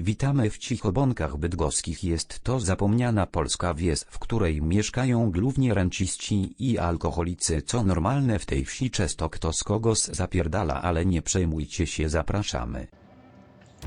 Witamy w Cichobonkach Bydgoskich. Jest to zapomniana polska wieś, w której mieszkają głównie renciści i alkoholicy. Co normalne w tej wsi często kto z kogoś zapierdala, ale nie przejmujcie się, zapraszamy.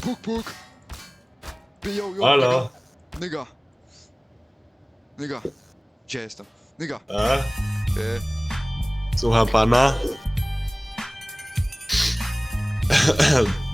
Puk, puk. Yo, Halo? Nyga. Nyga. Gdzie jestem? Nyga. A? E, Słucham pana?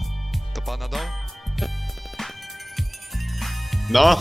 No?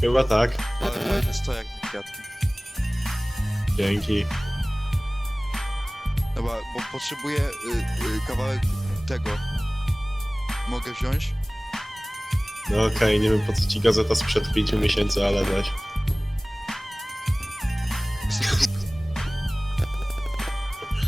Chyba tak. Ale stojak na kwiatki. Dzięki. Dobra, bo potrzebuję y, y, kawałek tego. Mogę wziąć? No okej, nie wiem po co ci gazeta sprzed 5 miesięcy, ale weź.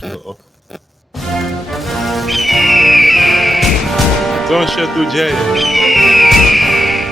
No. Co się tu dzieje?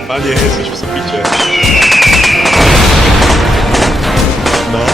Panie, jesteś w suficie. No.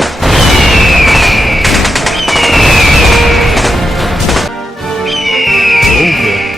Mnie.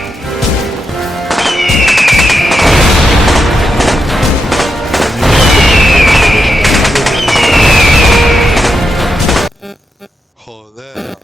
Cholera.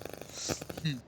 Hm.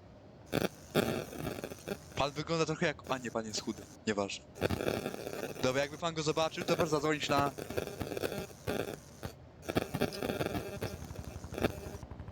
Pan wygląda trochę jak... A nie, pan jest chudy. Nieważne. Dobra, jakby pan go zobaczył, to proszę zadzwonić na...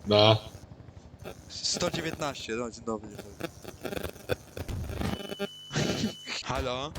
No. 119, no dzień dobry. Halo?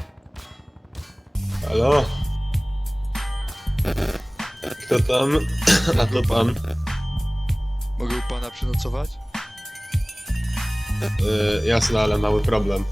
Halo? Kto tam? A to pan. Mogę u pana przenocować? Yy, jasne, ale mały problem.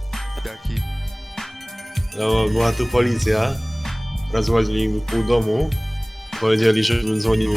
Jaki? No, była tu policja. Rozładzili mi pół domu. Powiedzieli, żebym dzwonił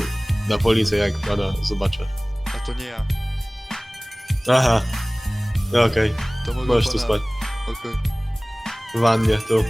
na policję, jak pana zobaczę. A to nie ja. Aha. No okej, To mogę możesz tu pana... spać. Okej. W wannie, tu.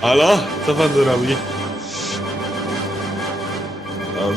Halo? Co pan tu robi? Um.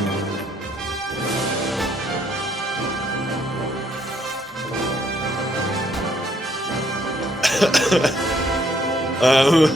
Um.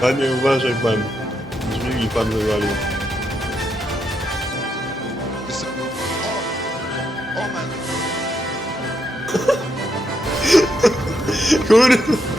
Panie, uważaj pan. Drzwi mi pan wywalił. Kurwa!